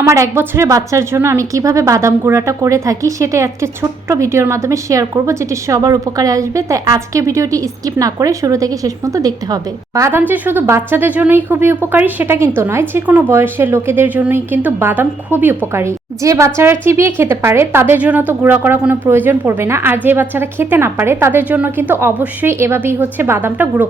আমার এক বছরের বাচ্চার জন্য আমি কীভাবে বাদাম গুঁড়াটা করে থাকি সেটাই আজকে ছোট্ট ভিডিওর মাধ্যমে শেয়ার করব, যেটি সবার উপকারে আসবে। তাই আজকে ভিডিওটি স্কিপ না করে শুরু থেকে শেষ পর্যন্ত দেখতে হবে। বাদাম যে শুধু বাচ্চাদের জন্যই খুবই উপকারী, সেটা কিন্তু নয়। যে কোনো বয়সের লোকেদের জন্যই কিন্তু বাদাম খুবই উপকারী। যে বাচ্চারা চিবিয়ে খেতে পারে, তাদের জন্য তো গুঁড়া করা কোনো প্রয়োজন পড়বে না। আর যে বাচ্চারা খেতে না পারে, তাদের জন্য কিন্তু অবশ্যই এভাবেই হচ্ছে বাদামটা গুঁড়ো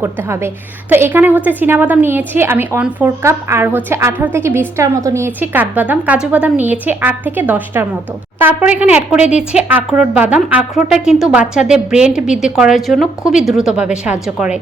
করতে হবে। তো এখানে হচ্ছে বাদাম নিয়েছি, আমি অন ফোর কাপ আর হচ্ছে আঠারো থেকে বিশটার মতো নিয়েছি কাঠবাদাম, কাজু বাদাম নিয়েছি আট থেকে দশটার মতো। তারপর এখানে অ্যাড করে দিচ্ছি আখরোট বাদাম। আখরোটটা কিন্তু বাচ্চাদের ব্রেন বৃদ্ধি করার জন্য খুবই দ্রুতভাবে সাহায্য করে।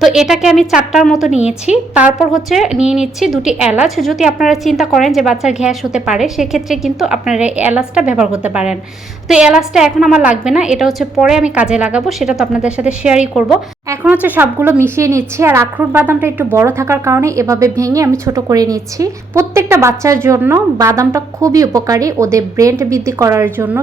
তো এটাকে আমি চারটার মতো নিয়েছি। তারপর হচ্ছে নিয়ে নিচ্ছি দুটি এলাচ। যদি আপনারা চিন্তা করেন যে বাচ্চার গ্যাস হতে পারে, সেক্ষেত্রে কিন্তু আপনারা এই এলাচটা ব্যবহার করতে পারেন। তো এই এলাচটা এখন আমার লাগবে না, এটা হচ্ছে পরে আমি কাজে লাগাবো, সেটা তো আপনাদের সাথে শেয়ারই করব। এখন হচ্ছে সবগুলো মিশিয়ে নিচ্ছি, আর আখরোট বাদামটা একটু বড় থাকার কারণে এভাবে ভেঙে আমি ছোট করে নিচ্ছি। প্রত্যেকটা বাচ্চার জন্য বাদামটা খুবই উপকারী ওদের ব্রেন বৃদ্ধি করার জন্য,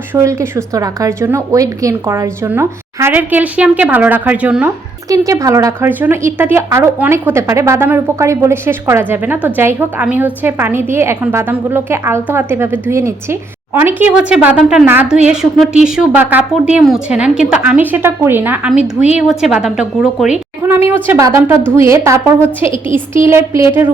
শরীরকে সুস্থ রাখার জন্য, ওয়েট গেইন করার জন্য, হাড়ের ক্যালসিয়ামকে ভালো রাখার জন্য। স্কিনকে ভালো রাখার জন্য ইত্যাদি আরও অনেক হতে পারে। বাদামের উপকারী বলে শেষ করা যাবে না। তো যাই হোক, আমি হচ্ছে পানি দিয়ে এখন বাদামগুলোকে আলতো হাতে এভাবে ধুয়ে নিচ্ছি। অনেকেই হচ্ছে বাদামটা না ধুয়ে শুকনো টিস্যু বা কাপড় দিয়ে মুছে নেন, কিন্তু আমি সেটা করি না। আমি ধুয়েই হচ্ছে বাদামটা গুঁড়ো করি। এখন আমি হচ্ছে বাদামটা ধুয়ে তারপর হচ্ছে একটি স্টিলের প্লেটের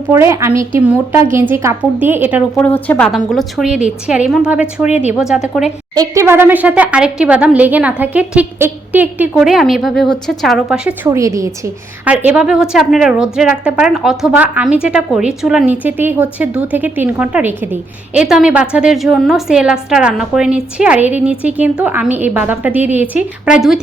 উপরে আমি একটি মোটা গেঞ্জি কাপড় দিয়ে এটার উপরে হচ্ছে বাদামগুলো ছড়িয়ে দিচ্ছি। আর এমনভাবে ছড়িয়ে দিব যাতে করে একটি বাদামের সাথে আরেকটি বাদাম লেগে না থাকে, ঠিক একটি একটি করে আমি এভাবে হচ্ছে চারোপাশে ছড়িয়ে দিয়েছি। আর এভাবে হচ্ছে আপনারা রোদ্রে রাখতে পারেন অথবা আমি যেটা করি, চুলার নিচেতেই হচ্ছে দু থেকে তিন ঘণ্টা রেখে দিই। এই তো আমি বাচ্চাদের জন্য সেলাসটা রান্না করে নিচ্ছি আর এরই নিচেই কিন্তু আমি এই বাদামটা দিয়ে দিয়েছি। প্রায় দুই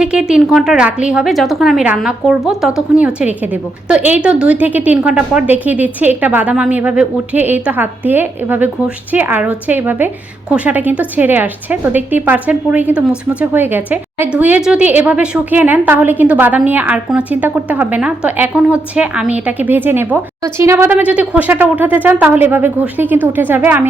থেকে তিন ঘণ্টা রাখলেই হবে, যতক্ষণ আমি রান্না করব ততক্ষণই হচ্ছে রেখে দেবো। তো এই তো দুই থেকে তিন ঘণ্টা পর দেখিয়ে দিচ্ছি, একটা বাদাম আমি এভাবে উঠে এই তো হাত দিয়ে এভাবে ঘষছি আর হচ্ছে এভাবে খোসাটা কিন্তু ছেড়ে আসছে। তো দেখতেই পারছেন পুরোই কিন্তু মুচমুচে হয়ে গেছে। ধুয়ে যদি এভাবে শুকিয়ে নেন, তাহলে কিন্তু বাদাম নিয়ে আর কোনো চিন্তা করতে হবে না। তো এখন হচ্ছে আমি এটাকে ভেজে নেব। তো চীনা বাদামে যদি খোসাটা উঠাতে চান, তাহলে এভাবে ঘষলেই কিন্তু উঠে যাবে। আমি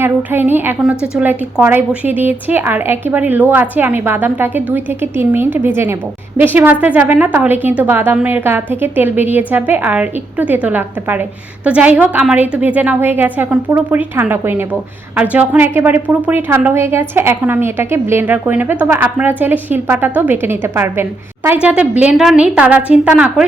আর উঠাইনি এখন হচ্ছে চুলা একটি কড়াই বসিয়ে দিয়েছি। আর একেবারে লো আছে, আমি বাদামটাকে দুই থেকে তিন মিনিট ভেজে নেব। বেশি ভাজতে যাবে না, তাহলে কিন্তু বাদামের গা থেকে তেল বেরিয়ে যাবে আর একটু তেতো লাগতে পারে। তো যাই হোক, আমার এই তো ভেজে না হয়ে গেছে। এখন পুরোপুরি ঠান্ডা করে নেব। আর যখন একেবারে পুরোপুরি ঠান্ডা হয়ে গেছে, এখন আমি এটাকে ব্লেন্ডার করে নেবে। তবে আপনারা চাইলে শিলপাটাতেও বেটে নিতে পারবেন। তাই যাতে ব্লেন্ডার নেই, তারা চিন্তা না করে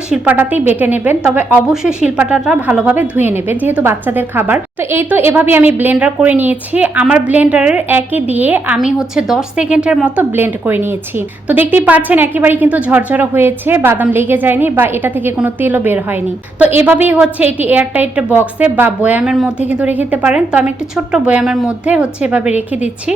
শিলপাটাতেই বেটে নেবেন। তবে অবশ্যই শিলপাটাটা ভালোভাবে ধুয়ে নেবেন, যেহেতু বাচ্চাদের খাবার। তো এই তো এভাবে আমি ব্লেন্ডার করে নিয়েছি। আমার ব্লেন্ডারের একে দিয়ে আমি হচ্ছে দশ সেকেন্ডের মতো ব্লেন্ড করে নিয়েছি। তো দেখতেই পাচ্ছেন, একেবারেই কিন্তু ঝরঝরা হয়েছে, বাদাম লেগে যায়নি বা এটা থেকে কোনো তেলও বের হয়নি। তো এভাবেই হচ্ছে এটি এয়ারটাইট বক্সে বা বয়ামের মধ্যে কিন্তু রেখে দিতে পারেন। তো আমি একটি ছোট্ট বয়ামের মধ্যে হচ্ছে এভাবে রেখে দিচ্ছি।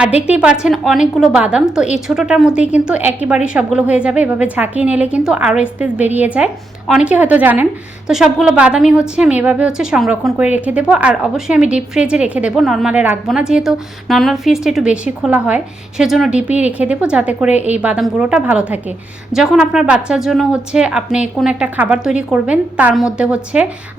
আর দেখতেই পাচ্ছেন, অনেকগুলো বাদাম। তো এই ছোটোটার মধ্যেই কিন্তু একেবারেই সবগুলো হয়ে যাবে এভাবে ঝাঁকিয়ে নিলে কিন্তু আরও স্পেস বেরিয়ে যায়। অনেকে হয়তো জানেন, তো সবগুলো বাদামই হচ্ছে, আমি এভাবে হচ্ছে সংরক্ষণ করে রেখে দেবো। আর অবশ্যই আমি ডিপ ফ্রিজে রেখে দেবো নর্মালে রাখব না। যেহেতু নর্মাল ফ্রিজটা একটু বেশি খোলা হয়, সেজন্য ডিপেই রেখে দেবো যাতে করে এই বাদাম গুঁড়োটা ভালো থাকে। যখন আপনার বাচ্চার জন্য হচ্ছে আপনি কোনো একটা খাবার তৈরি করবেন, তার মধ্যে হচ্ছে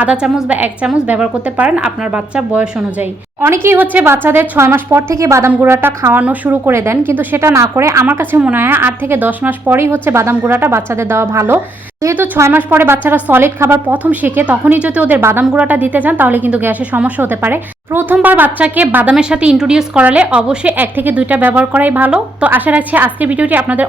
আধা চামচ বা এক চামচ ব্যবহার করতে পারেন আপনার বাচ্চা বয়স অনুযায়ী। অনেকেই হচ্ছে বাচ্চাদের ছয় মাস পর থেকে বাদাম গুঁড়াটা খাওয়ানো শুরু করে দেন, কিন্তু সেটা না করে আমার কাছে মনে হয় আট থেকে দশ মাস পরেই হচ্ছে বাদাম গুঁড়াটা বাচ্চাদের দেওয়া ভালো। যেহেতু ছয় মাস পরে বাচ্চারা সলিড খাবার প্রথম শেখে, তখনই যদি ওদের বাদাম গুঁড়াটা দিতে চান, তাহলে কিন্তু গ্যাসের সমস্যা হতে পারে। প্রথমবার বাচ্চাকে বাদামের সাথে ইন্ট্রোডিউস করালে অবশ্যই এক থেকে দুইটা ব্যবহার করাই ভালো। তো আশা রাখছি আজকের ভিডিওটি আপনাদের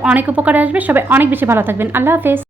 অনেক উপকারে আসবে। সবাই অনেক বেশি ভালো থাকবেন। আল্লাহ হাফেজ।